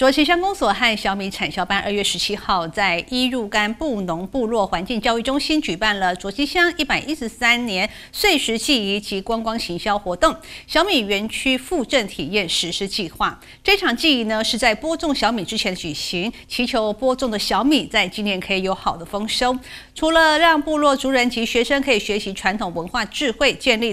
卓溪乡公所和小米产销班二月十七号在一入干布农部落环境教育中心举办了卓溪乡一百一十三年碎石祭仪及观光行销活动小米园区复振体验实施计划。这场祭仪呢是在播种小米之前举行，祈求播种的小米在今年可以有好的丰收。除了让部落族人及学生可以学习传统文化智慧，建立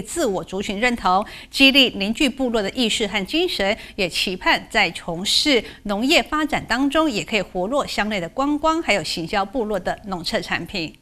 自我族群认同，激励凝聚部落的意识和精神，也期盼在从事农。农业发展当中，也可以活络乡内的观光，还有行销部落的农特产品。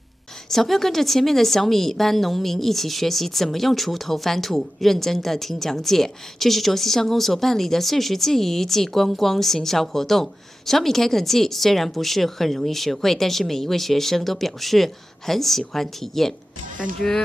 小朋友跟着前面的小米班农民一起学习怎么用锄头翻土，认真的听讲解。这是卓西乡公所办理的碎石记忆暨观光行销活动。小米开垦记虽然不是很容易学会，但是每一位学生都表示很喜欢体验。感觉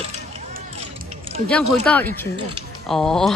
你这样回到以前哦，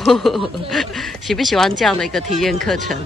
喜不喜欢这样的一个体验课程？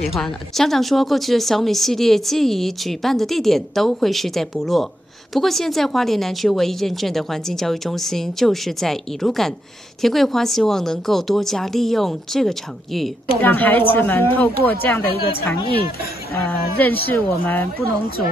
喜欢了。乡长说，过去的小米系列记忆举办的地点都会是在部落。不过，现在花莲南区唯一认证的环境教育中心就是在伊鲁港。田桂花希望能够多加利用这个场域，让孩子们透过这样的一个场域，呃，认识我们布农族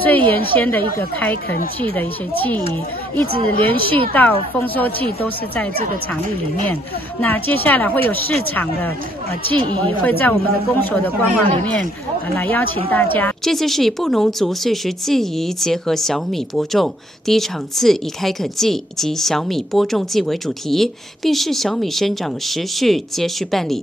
最原先的一个开垦季的一些记忆，一直连续到丰收季都是在这个场域里面。那接下来会有市场的呃记忆，会在我们的公所的官网里面呃来邀请大家。这次是以布农族碎石记忆结合小米。播种第一场次以开垦季以及小米播种季为主题，并视小米生长时序接续办理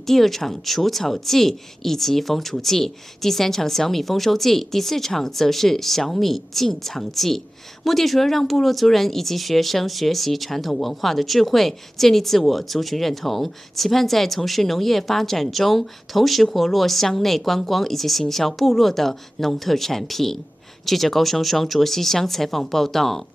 第二场除草季以及封除季，第三场小米丰收季，第四场则是小米进藏季。目的除了让部落族人以及学生学习传统文化的智慧，建立自我族群认同，期盼在从事农业发展中，同时活络乡内观光以及行销部落的农特产品。记者高双双卓西乡采访报道。